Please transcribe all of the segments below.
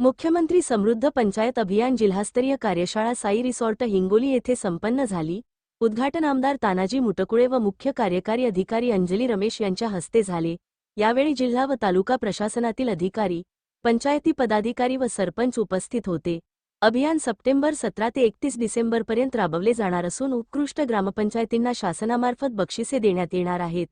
मुख्यमंत्री समृद्ध पंचायत अभियान जिल्हास्तरीय कार्यशाळा साई रिसॉर्ट हिंगोली येथे संपन्न झाली. उद्घाटन आमदार तानाजी मुटकुळे व मुख्य कार्यकारी अधिकारी अंजली रमेश यांच्या हस्ते झाले. यावेळी जिल्हा व तालुका प्रशासनातील अधिकारी पंचायती पदाधिकारी व सरपंच उपस्थित होते. अभियान सप्टेंबर सतरा ते एकतीस डिसेंबरपर्यंत राबवले जाणार असून उत्कृष्ट ग्रामपंचायतींना शासनामार्फत बक्षिसे देण्यात येणार आहेत.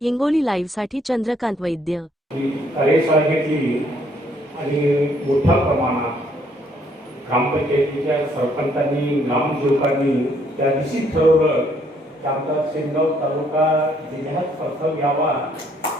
हिंगोली लाईव्हसाठी चंद्रकांत वैद्य. आणि मोठ्या प्रमाणात ग्रामपंचायतीच्या सरपंचांनी ग्रामसेवकांनी त्या दिवशी ठरवलं की आमचा शेंगाव तालुका जिल्ह्यात प्रथम यावा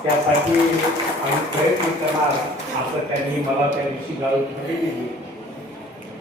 त्यासाठी आम्ही प्रयत्न करणार असं त्यांनी मला त्या दिवशी गाळून दिली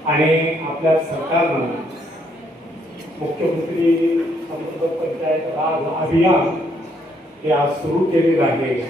आणि आपल्या सरकारनं मुख्यमंत्री समृद्ध पंचायत राज अभियान हे आज सुरू केलेलं आहे.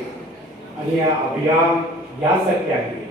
आणि या अभियान यासाठी आहे.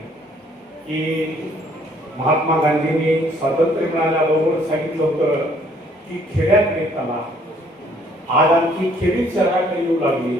की महात्मा गांधींनी स्वातंत्र्य मिळाल्याबरोबर सांगितलं होतं की खेड्यात चला आज आमची खेडी शहराकडे येऊ लागली.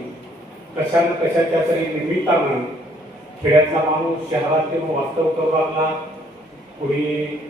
कशानं कशाच्या तरी निमित्तानं खेड्यातला माणूस शहरात येऊन वास्तव करू लागला. कोणी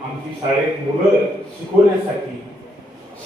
आमची शाळेत मुलं शिकवण्यासाठी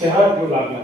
शहरात येऊ लागला.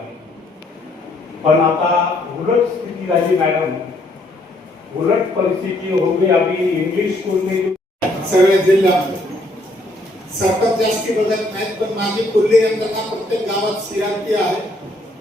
पण आता उलट स्थिती झाली मॅडम. उलट परिस्थिती होऊन आम्ही इंग्लिश स्कूलने में सगळ्या जिल्ह्यामध्ये सरकार जास्ती बघत नाहीत पण माझी कुल्ली यंत्रणा प्रत्येक गावात सीआरपी आहे.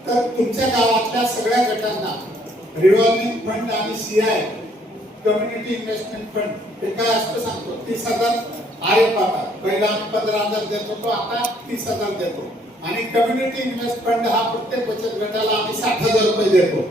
तर तुमच्या गावातल्या सगळ्या गटांना रिव्हॉल्विंग फंड आणि सीआय कम्युनिटी इन्व्हेस्टमेंट फंड हे काय असतं सांगतो? तीस हजार आहे पाहता पहिला आम्ही पंधरा हजार देतो तो आता तीस हजार देतो. आणि कम्युनिटी इन्व्हेस्ट फंड हा प्रत्येक बचत गटाला आम्ही साठ हजार रुपये देतो.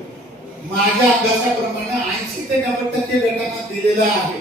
माझ्या अभ्यासाप्रमाणे ऐंशी ते नव्वद टक्के गटांना दिलेला आहे.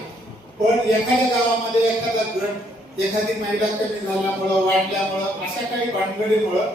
पण एखाद्या गावामध्ये एखादा गट एखादी महिला कमी झाल्यामुळं वाढल्यामुळं अशा काही भानगडीमुळं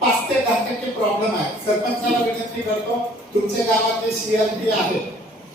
पाच ते दहा टक्के प्रॉब्लेम आहे. सरपंचाला विनंती करतो तुमच्या गावात जे सीआरपी आहे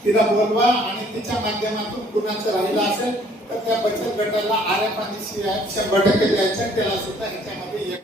तिला बोलवा आणि तिच्या माध्यमातून कुणाचं राहिलं असेल तर त्या बचत गटाला आर्या आणि सीआय शंभर टक्के द्यायचं त्याला सुद्धा ह्याच्यामध्ये